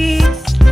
kids.